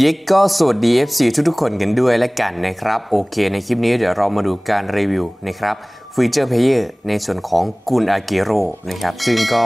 ยิกก็สวัสดี FC ทุกๆคนกันด้วยและกันนะครับ โอเค ในคลิปนี้เดี๋ยวเรามาดูการรีวิวนะครับ Featured Player ในส่วนของกุนอาเกโรนะครับ ซึ่งก็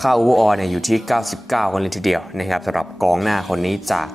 ค่า overall เนี่ยอยู่ที่ 99 กันเลยทีเดียวนะครับสำหรับกองหน้าคนนี้จาก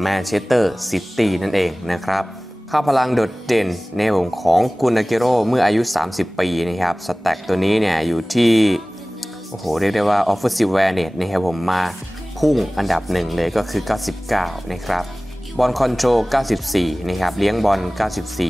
แมนเชสเตอร์ซิตี้นั่นเองนะครับ ค่าพลังโดดเด่นในวงของกุนอาเกโรเมื่ออายุ 30 ปีนะครับ stat ตัวนี้เนี่ยอยู่ที่ โอ้โห เรียกได้ว่า offensive awareness นะครับผมมา พุ่งอันดับหนึ่งเลยก็คือ 99 นะครับ ball control 94 นะครับเลี้ยงบอล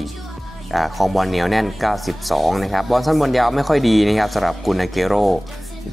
94 ครองบอลเหนียวแน่น 92 นะครับบอลสั้นบอลยาวไม่ค่อยดีนะครับสำหรับกุนอาเกโร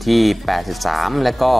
ที่ 83 และก็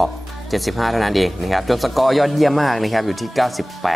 75 เท่านั้นเองนะครับจนสกอร์ยอดเยี่ยมมากนะครับอยู่ที่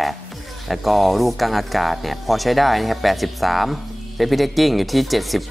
98 แล้วก็ลูกกลางอากาศเนี่ยพอใช้ได้นะครับ 83 set piece taking อยู่ที่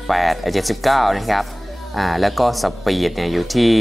78 79 นะครับอ่าแล้วก็ speed เนี่ยอยู่ที่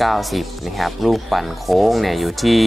90 นะครับ ลูกปั่นโค้งเนี่ยอยู่ที่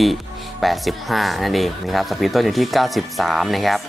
85 นั่นเองนะครับ speed ต้นอยู่ที่ 93 นะครับ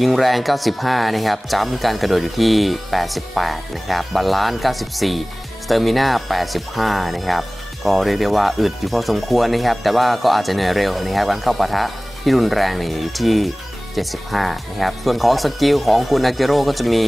ยิงแรง 95 นะครับจัมการกระโดดอยู่ที่ 88 นะครับ balance 94 stamina 85 นะครับ ก็เรียกได้ว่าอึดอยู่พอสมควรนะครับ แต่ว่าก็อาจจะเหนื่อยเร็วนะครับการเข้าปะทะที่รุนแรงเนี่ยอยู่ที่ 75 นะครับ ส่วนของ skill ของกุนอาเกโร่ก็จะมี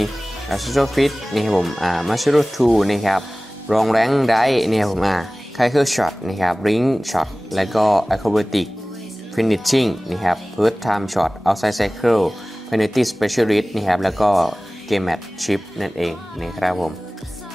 scissors feint นี่ครับผม อ่า Marseille turn นะครับ long range drive เนี่ยผมอ่า knuckle shot นะครับ rising shot และก็ acrobatic finishing นะครับ first time shot outside curler penalty specialist นะครับแล้วก็ gamesmanship นั่นเองนะครับผม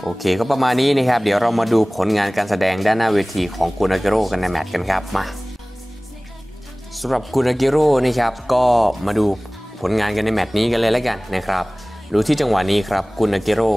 โอเคก็ประมาณนี้นะครับ เดี๋ยวเรามาดูผลงานการแสดงด้านหน้าเวทีของกุนอาเกโร่กันในแมตช์กันครับมาสำหรับกุนอาเกโร่นะครับก็มาดูผลงานกันในแมตช์นี้กันเลยแล้วกันนะครับดูที่จังหวะนี้ครับกุนาเกโร่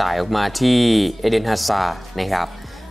จ่ายออกมาที่เอเดนฮัสซานะครับ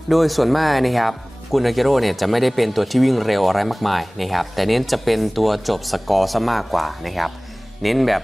โดยส่วนมากนะครับกุนอากิโร่เนี่ยจะไม่ได้เป็นตัวที่วิ่งเร็วอะไรมากมายนะครับแต่เน้นจะเป็นตัวจบสกอร์ซะมากกว่านะครับเน้นแบบ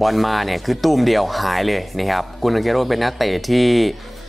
บอลมาเนี่ยคือตุ้มเดียวหายเลยนะครับกุนอากิโร่เป็นนักเตะที่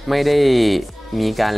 ไม่ได้มีการ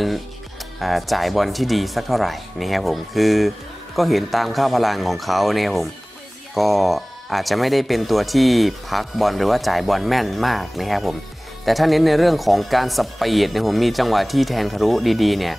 จ่ายบอลที่ดีสักเท่าไหร่นะครับผมคือก็เห็นตามค่าพลังของเขาเนี่ยผมก็อาจจะไม่ได้เป็นตัวที่พักบอลหรือว่าจ่ายบอลแม่นมากนะครับผม แต่ถ้าเน้นในเรื่องของการ speed เนี่ยผมมีจังหวะที่แทงทะลุดีๆเนี่ย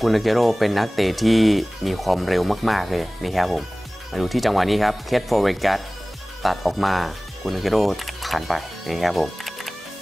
กุนอาเกโรเป็นนักเตะที่มีความเร็วมากๆเลยนะครับผมมาดูที่จังหวะนี้ครับเคทโฟเวกัสตัดออกมากุนอาเกโรผ่านไปนะครับผม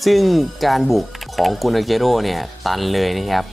ซึ่งการบุกของกุนอาเกโรเนี่ยตันเลยนะครับ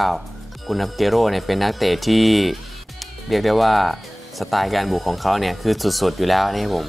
99 กุนาเกโรเนี่ยเป็นนักเตะที่เรียกได้ว่าสไตล์การบุกของเขาเนี่ยคือสุดๆอยู่แล้วนะครับผม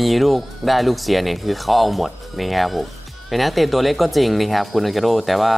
มีลูกได้ลูกเสียเนี่ยคือเขาเอาหมดนะครับผม เป็นนักเตะตัวเล็กก็จริงนะครับกุนอาเกโรแต่ว่า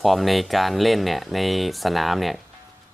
ฟอร์มในการเล่นเนี่ยในสนามเนี่ย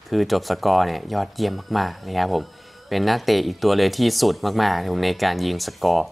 คือจบสกอร์เนี่ยยอดเยี่ยมมากๆนะครับผมเป็นนักเตะอีกตัวเลยที่สุดมากๆผมในการยิงสกอร์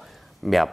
แบบ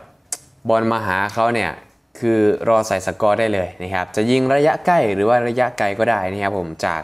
บอลมาหาเขาเนี่ยคือรอใส่สกอร์ได้เลยนะครับจะยิงระยะใกล้หรือว่าระยะไกลก็ได้นะครับผมจาก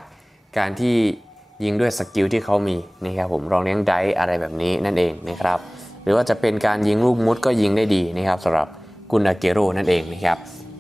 การที่ยิงด้วย skill ที่เขามีนะครับผม long range drive อะไรแบบนี้นั่นเองนะครับหรือว่าจะเป็นการยิงลูกมุดก็ยิงได้ดีนะครับสำหรับ กุนอาเกโรนั่นเองนะครับ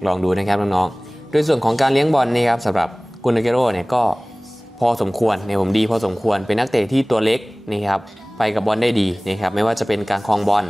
ลองดูนะครับน้องๆโดยส่วนของการเลี้ยงบอลนะครับสำหรับกุนอาเกโรเนี่ยก็พอสมควรในผมดีพอสมควรเป็นนักเตะที่ตัวเล็กนะครับไปกับบอลได้ดีนะครับไม่ว่าจะเป็นการคลองบอล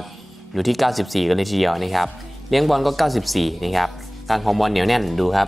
อยู่ที่ 94 กันเลยทีเดียวนะครับเลี้ยงบอลก็ 94 นะครับการคลองบอลเหนียวแน่นดูครับ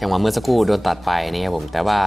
จังหวะเมื่อสักครู่โดนตัดไปนะครับผมแต่ว่า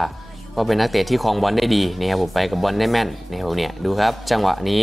ก็เป็นนักเตะที่คลองบอลได้ดีนะครับผมไปกับบอลได้แม่นนะครับเนี่ยดูครับจังหวะนี้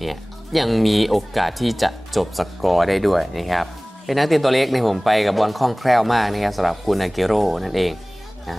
เนี่ย ยังมีโอกาสที่จะจบสกอร์ได้ด้วยนะครับ เป็นนักเตะตัวเล็กในผมไปกับบอลคล่องแคล่วมากนะครับสำหรับกุนาเกโรนั่นเองนะ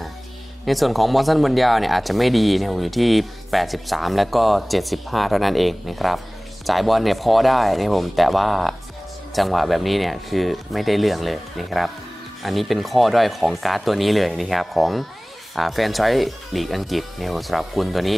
ในส่วนของบอลสั้นบอลยาวเนี่ยอาจจะไม่ดีนะผมอยู่ที่ 83 แล้วก็ 75 เท่านั้นเองนะครับจ่ายบอลเนี่ยพอได้นะผมแต่ว่าจังหวะแบบนี้เนี่ยคือไม่ได้เรื่องเลยนะครับ อันนี้เป็นข้อด้อยของการ์ดตัวนี้เลยนะครับของแฟนชอยลีกอังกฤษในผมสำหรับคุณตัวนี้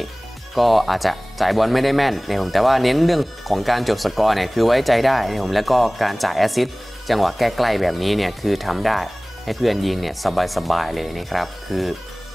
ก็อาจจะจ่ายบอลไม่ได้แม่นนะผมแต่ว่าเน้นเรื่องของการจบสกอร์เนี่ยคือไว้ใจได้นะผมแล้วก็การจ่ายแอซิสจังหวะใกล้ๆแบบนี้เนี่ยคือทำได้ให้เพื่อนยิงเนี่ยสบายๆเลยนะครับ คือ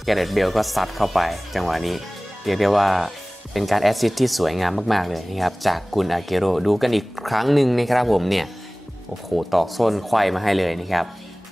แกเรตเบลก็ซัดเข้าไปจังหวะนี้เรียกได้ว่าเป็นการ assist ที่สวยงามมากๆเลยนะครับจากกุนอาเกโรดูกันอีกครั้งหนึ่งนะครับผมเนี่ยโอ้โหตอกส้นไขว้มาให้เลยนะครับ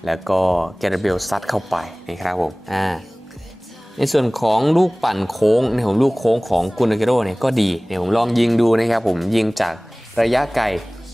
แล้วก็แกเรตเบลซัดเข้าไปนะครับผมอ่า ในส่วนของลูกปั่นโค้งในผมลูกโค้งของกุนอาเกโรเนี่ยก็ดีเนี่ยผมลองยิงดูนะครับผมยิงจากระยะไกล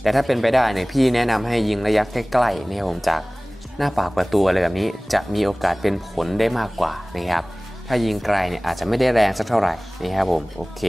แต่ถ้าเป็นไปได้เนี่ยพี่แนะนำให้ยิงระยะใกล้ๆเนี่ยผมจากหน้าปากประตูอะไรแบบนี้ จะมีโอกาสเป็นผลได้มากกว่านะครับถ้ายิงไกลเนี่ยอาจจะไม่ได้แรงสักเท่าไหร่นะครับผมโอเค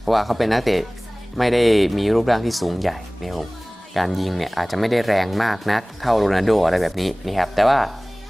เพราะว่าเขาเป็นนักเตะไม่ได้มีรูปร่างที่สูงใหญ่นะครับผมการยิงเนี่ยอาจจะไม่ได้แรงมากนักเท่าโรนัลโดอะไรแบบนี้นะครับแต่ว่า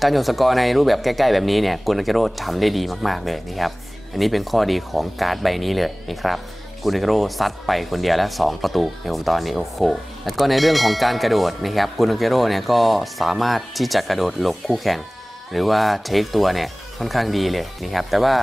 การโยนสกอร์ในรูปแบบใกล้ๆแบบนี้เนี่ยกุนอาเกโรทำได้ดีมากๆเลยนะครับอันนี้เป็นข้อดีของการ์ดใบนี้เลยนะครับกุนอาเกโรซัดไปคนเดียวและ 2 ประตูในผมตอนนี้โอ้โหแล้วก็ในเรื่องของการกระโดดนะครับกุนอาเกโรเนี่ยก็สามารถที่จะกระโดดหลบคู่แข่ง หรือว่าเทคตัวเนี่ยค่อนข้างดีเลยนะครับแต่ว่า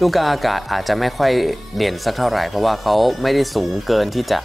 ลูกกลางอากาศอาจจะไม่ค่อยเด่นสักเท่าไหร่ เพราะว่าเขาไม่ได้สูงเกินที่จะ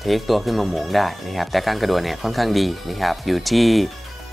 เทคตัวขึ้นมาโหม่งได้นะครับแต่การกระโดดเนี่ยค่อนข้างดีนะครับอยู่ที่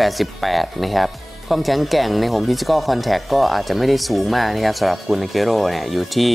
88 นะครับ ความแข็งแกร่งในผม physical contact ก็อาจจะไม่ได้สูงมากนะครับสำหรับกุนอาเกโรเนี่ยอยู่ที่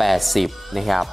80 นะครับ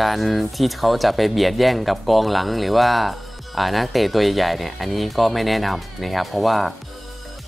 การที่เขาจะไปเบียดแย่งกับกองหลังหรือว่านักเตะตัวใหญ่ๆเนี่ยอันนี้ก็ไม่แนะนำนะครับ เพราะว่า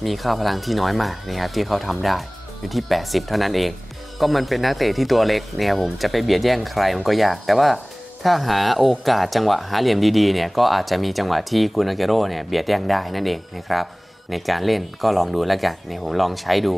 มีค่าพลังที่น้อยมากนะครับที่เขาทำได้อยู่ที่ 80 เท่านั้นเอง ก็มันเป็นนักเตะที่ตัวเล็กนะครับผมจะไปเบียดแย่งใครมันก็ยาก แต่ว่าถ้าหาโอกาสจังหวะหาเหลี่ยมดีๆเนี่ยก็อาจจะมีจังหวะที่กุนเกโรเนี่ยเบียดแย่งได้นั่นเองนะครับ ในการเล่นก็ลองดูแล้วกันเนี่ยผมลองใช้ดู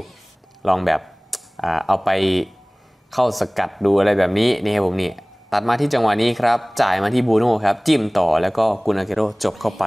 ลองแบบเอาไปเข้าสกัดดูอะไรแบบนี้นี่ครับผมนี่ตัดมาที่จังหวะนี้ครับ จ่ายมาที่บูโน่ครับ จิ้มต่อแล้วก็กุนอาเกโรจบเข้าไป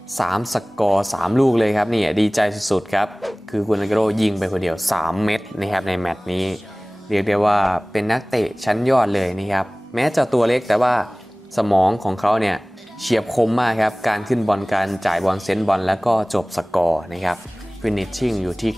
3 สกอร์ 3 ลูกเลยครับนี่ดีใจสุดๆครับ คือกุนอาเกโรยิงไปคนเดียว 3 เม็ดนะครับในแมตช์นี้ เรียกได้ว่าเป็นนักเตะชั้นยอดเลยนะครับ แม้จะตัวเล็กแต่ว่าสมองของเขาเนี่ย เฉียบคมมากครับ การขึ้นบอลการจ่ายบอลเซนบอลแล้วก็จบสกอร์นะครับfinishing อยู่ที่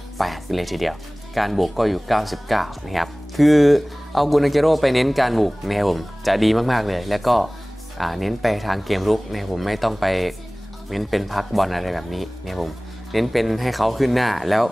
98เลยทีเดียว การบุกก็อยู่ 99 นะครับ คือเอากุนอาเกโรไปเน้นการบุกนะครับผมจะดีมากๆเลย แล้วก็เน้นไปทางเกมรุกนะครับผมไม่ต้องไปเน้นเป็นพักบอลอะไรแบบนี้นะครับผมเน้นเป็นให้เขาขึ้นหน้าแล้ว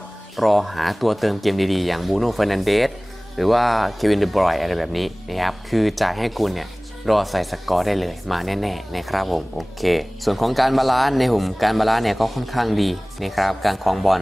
รอหาตัวเติมเกมดีๆ อย่างบูโน่เฟอร์นันเดสหรือว่าเควินเดบรอยอะไรแบบนี้นะครับคือจ่ายให้กุนเนี่ย รอใส่สกอร์ได้เลยมาแน่ๆนะครับผมโอเค ส่วนของการ balance นะผมการ balance เนี่ยก็ค่อนข้างดีนะครับการครองบอล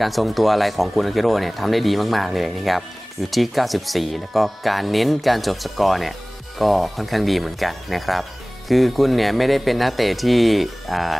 การทรงตัวอะไรของกุนอาเกโร่เนี่ยทำได้ดีมากๆเลยนะครับอยู่ที่ 94 แล้วก็การเน้นการจบสกอร์เนี่ยก็ค่อนข้างดีเหมือนกันนะครับคือกุนเนี่ยไม่ได้เป็นนักเตะที่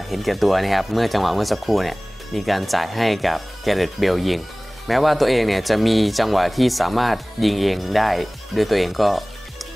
เห็นแก่ตัวนะครับเมื่อจังหวะเมื่อสักครู่เนี่ยมีการจ่ายให้กับแกเรตเบลยิง แม้ว่าตัวเองเนี่ยจะมีจังหวะที่สามารถยิงเองได้ ด้วยตัวเองก็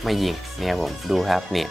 ไม่ยิงเนี่ยผมดูครับเนี่ย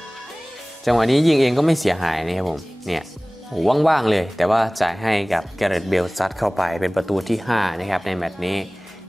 จังหวะนี้ยิงเองก็ไม่เสียหายนะครับผมเนี่ยโหว่างๆเลย แต่ว่าจ่ายให้กับแกเรตเบลซัดเข้าไปเป็นประตูที่ 5 นะครับในแมตช์นี้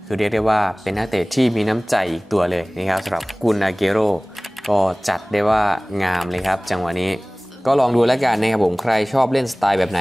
คือเรียกได้ว่าเป็นนักเตะที่มีน้ำใจอีกตัวเลยนะครับสำหรับกุนอาเกโรก็จัดได้ว่างามเลยครับ จังหวะนี้ก็ลองดูแล้วกันนะครับผมใครชอบเล่นสไตล์แบบไหน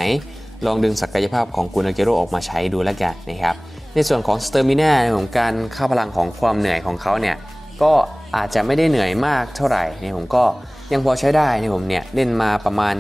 ลองดึงศักยภาพของกุนอาเกโรออกมาใช้ดูแล้วกันนะครับในส่วนของ stamina ของการค่าพลังของความเหนื่อยของเขาเนี่ยก็ อาจจะไม่ได้เหนื่อยมากเท่าไหร่เนี่ยผมก็ยังพอใช้ได้เนี่ยผมเนี่ยเล่นมาประมาณ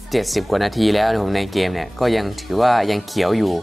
70 กว่านาทีแล้วในผมในเกมเนี่ยก็ยังถือว่ายังเขียวอยู่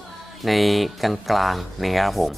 ในกลางกลางนะครับผม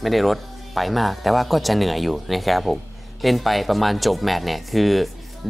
ไม่ได้ลดไปมาก แต่ว่าก็จะเหนื่อยอยู่นะครับผมเล่นไปประมาณจบแมตช์เนี่ยคือ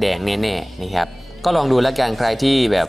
แดงแน่ๆนะครับก็ลองดูแล้วกันใครที่แบบ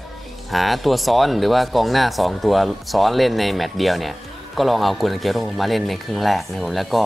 หาตัวซ้อนหรือว่ากองหน้า 2 ตัวซ้อนเล่นในแมตช์เดียวเนี่ยก็ลองเอากุนเกโรมาเล่นในครึ่งแรกนะผมแล้วก็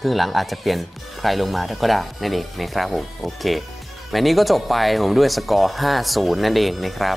ครึ่งหลังอาจจะเปลี่ยนใครลงมาก็ได้นั่นเองนะครับผมโอเคแมตช์นี้ก็จบไปผมด้วยสกอร์ 5-0 นั่นเองนะครับ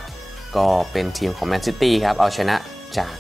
ก็เป็นทีมของแมนซิตี้ครับ เอาชนะจาก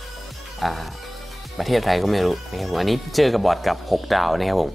ประเทศไทยก็ไม่รู้นะครับผมอันนี้เจอกับ bot กับ 6 ดาวนะครับผม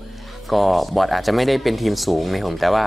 ก็ bot อาจจะไม่ได้เป็นทีมสูงนะผมแต่ว่า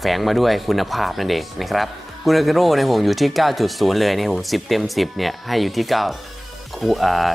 แฝงมาด้วยคุณภาพนั่นเองนะครับกุนเกโร่นะผมอยู่ที่ 9.0 เลยในผม 10 เต็ม 10 เนี่ย ให้อยู่ที่9คู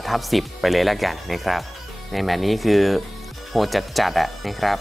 ทับ 10 ไปเลยแล้วกันนะครับ ในแมตช์นี้คือ โหดจัดๆอะนะครับ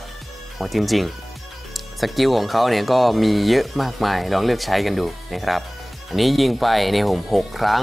โหดจริงๆ สกิลของเขาเนี่ยก็มีเยอะมากมายลองเลือกใช้กันดูนะครับ อันนี้ยิงไปในผม6 ครั้ง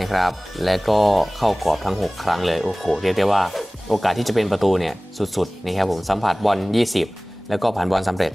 นะครับ และก็เข้ากรอบทั้ง 6 ครั้งเลย โอ้โห เรียกได้ว่าโอกาสที่จะเป็นประตูเนี่ยสุดๆนะครับผมสัมผัสบอล 20 แล้วก็ผ่านบอลสำเร็จ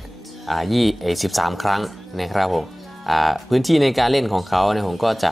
อ่ายี่สิบสามครั้งนะครับผมอ่าพื้นที่ในการเล่นของเขาเนี่ยผมก็จะ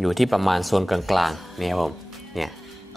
อยู่ที่ประมาณโซนกลางๆนี่ครับผม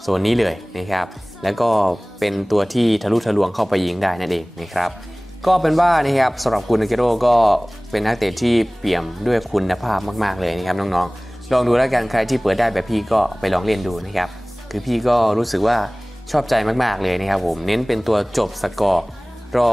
โซนนี้เลยนะครับแล้วก็เป็นตัวที่ทะลุทะลวงเข้าไปยิงได้นั่นเองนะครับก็เป็นว่านะครับสำหรับกุนเกโรก็เป็นนักเตะที่เปี่ยมด้วยคุณภาพมากๆเลยนะครับน้องๆ ลองดูแล้วกันใครที่เปิดได้แบบพี่ก็ไปลองเล่นดูนะครับคือพี่ก็รู้สึกว่าชอบใจมากๆเลยนะครับผมเน้นเป็นตัวจบสกอร์รอ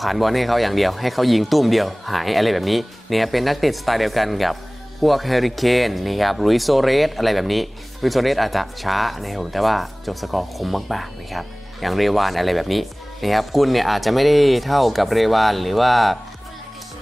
ผ่านบอลให้เขาอย่างเดียว ให้เขายิงตุ้มเดียวหายอะไรแบบนี้เนี่ยเป็นนักเตะสไตล์เดียวกันกับ พวกเฮริเคนนะครับรุยโซเรสอะไรแบบนี้รุยโซเรสอาจจะช้านะครับผมแต่ว่าจบสกอร์คมมากๆนะครับอย่างเรวานอะไรแบบนี้นะครับกุลเนี่ยอาจจะไม่ได้เท่ากับเรวานหรือว่า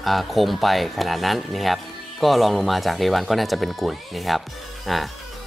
อ่าคมไปขนาดนั้นนะครับก็ลองลงมาจากเรวันก็น่าจะเป็นกุลนะครับอ่า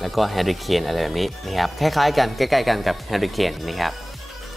แล้วก็แฮร์รี่เคนอะไรแบบนี้นะครับคล้ายๆกันใกล้ๆกันกับแฮร์รี่เคนนะครับ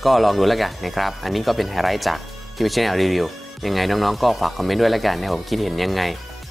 ก็ลองดูแล้วกันนะครับ อันนี้ก็เป็นไฮไลท์จากที่ channel รีวิวยังไงน้องๆก็ฝาก comment ด้วยแล้วกันนะผมคิดเห็นยังไง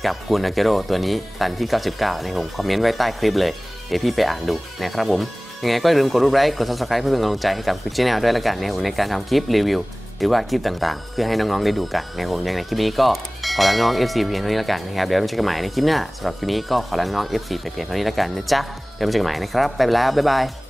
กับกุนอาเกโรตัวนี้ตันที่ 99 นะผม comment ไว้ใต้คลิปเลย เดี๋ยวพี่ไปอ่านดูนะครับผม ยังไงก็อย่าลืมกดรูปไลค์กด subscribe เพื่อเป็นกำลังใจให้กับ channel ด้วยแล้วกันนะผมในการทำคลิปรีวิว หรือว่าคลิปต่างๆ เพื่อให้น้องๆได้ดูกันนะครับผมยังไงคลิปนี้ก็ขอลาน้อง FC เพียงเท่านี้ล้วกันนะครับเดี๋ยวมาเจอกันใหม่ในคลิปหน้าสำหรับคลิปนี้ก็ขอลาน้อง FC ไปเพียงเท่านี้ล้วกันนะจ๊ะเดี๋ยวมาเจอกันใหม่นะครับไปแล้วบ๊ายบาย